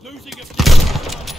Losing objective.